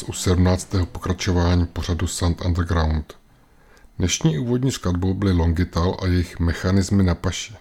Vás u 17. pokračování pořadu Sand Underground. Dnešní úvodní skladbou byly Longital a jejich mechanismy na paši.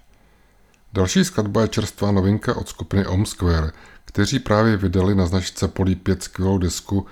Další skladba je čerstvá novinka od skupiny Om Square, kteří právě vydali na značce Poly 5 skvělou desku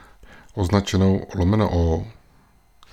označenou lomeno O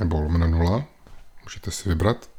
nebo lomeno 0, můžete si vybrat.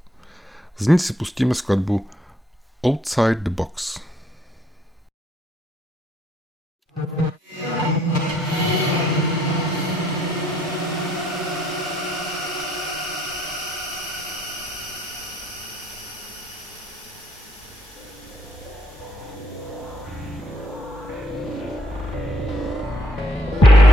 Z ní si pustíme skladbu Outside the Box. thank you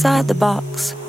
outside the box.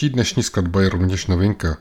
Třetí dnešní skladba je rovněž novinka.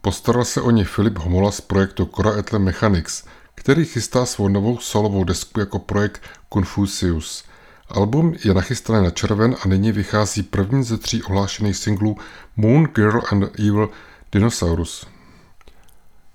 Postaral se o ně Filip Homola z projektu Cora Etle Mechanics, který chystá svou novou solovou desku jako projekt Confucius. Album je nachystané na červen a nyní vychází první ze tří ohlášených singlů Moon Girl and Evil Dinosaurus.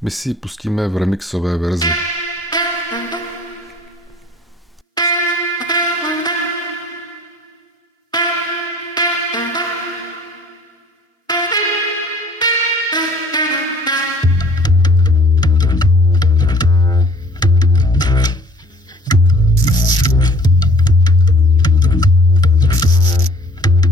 My si ji pustíme v remixové verzi.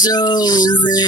zone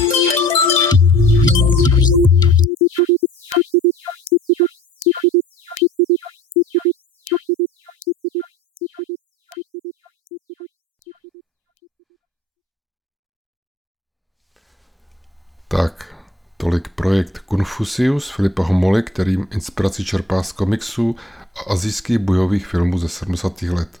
tolik projekt Confucius Filipa Homoly, kterým inspiraci čerpá z komiksů a azijských bojových filmů ze 70. let.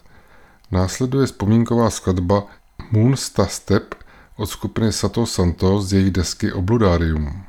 Následuje vzpomínková skladba Moon Star Step od skupiny Sato Santo z jejich desky Obludarium.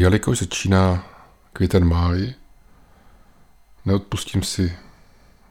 Jelikož začíná květen máj, neodpustím si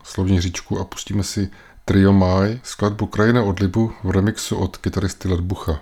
slovní říčku a pustíme si Trio Máj, skladbu Krajina odlibu v remixu od kytaristy Ledbucha.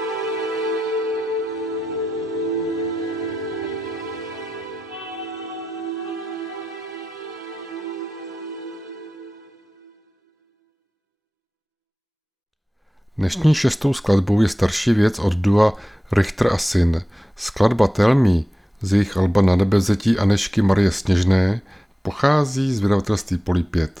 Dnešní šestou skladbou je starší věc od dua Richter a syn. Skladba Tell Me z jejich alba Na nebezetí Anešky Marie Sněžné pochází z vydavatelství Poli 5.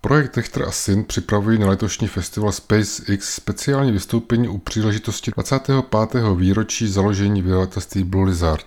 Projekt Richter a syn připravují na letošní festival SpaceX speciální vystoupení u příležitosti 25. výročí založení vydavatelství Blue Lizard.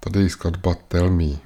Tady je skladba Tell Me.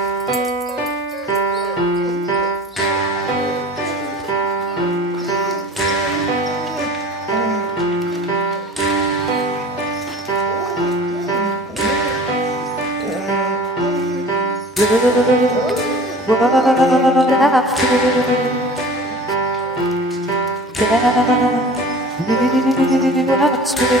Let's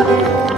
go.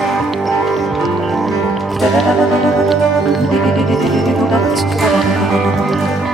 Thank you.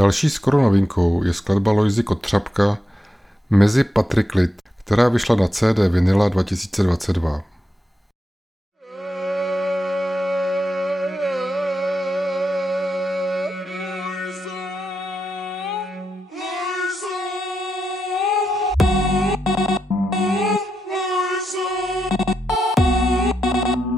Další skoro novinkou je skladba Loisy Kotřapka Mezi Patriklit, která vyšla na CD Vinila 2022.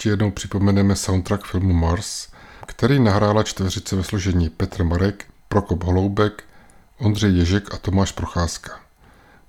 ještě jednou připomeneme soundtrack filmu Mars, který nahrála čtveřice ve složení Petr Marek, Prokop Holoubek, Ondřej Ježek a Tomáš Procházka.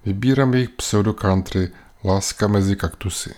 Vybírám jejich pseudo-country Láska mezi kaktusy.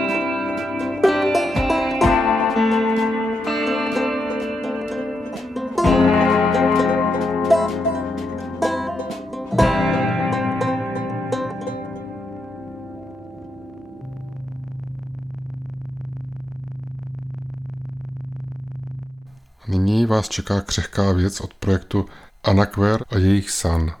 nás čeká křehká věc od projektu Anakver a jejich San.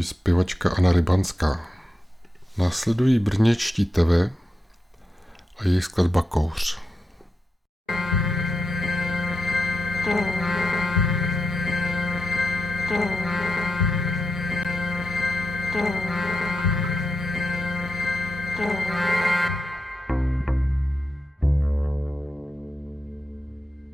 režisérují zpěvačka Anna Rybanská. Následují brněčtí TV a její skladba Kouř.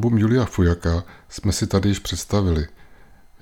Album Julia Fujaka jsme si tady již představili.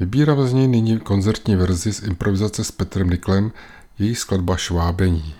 Vybírám z něj nyní koncertní verzi z improvizace s Petrem Niklem, její skladba Švábení.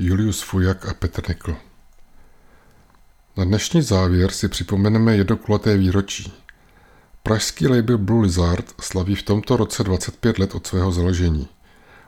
Julius Fujak a Petr Nikl. Na dnešní závěr si připomeneme jedno kulaté výročí. Pražský label Blue Lizard slaví v tomto roce 25 let od svého založení.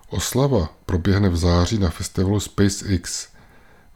Oslava proběhne v září na festivalu SpaceX.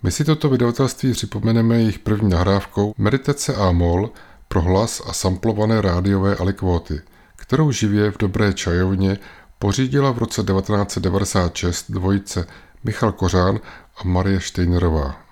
My si toto vydavatelství připomeneme jejich první nahrávkou Meditace a mol pro hlas a samplované rádiové alikvóty, kterou živě v Dobré čajovně pořídila v roce 1996 dvojice Michal Kořán a Marie Steinerová.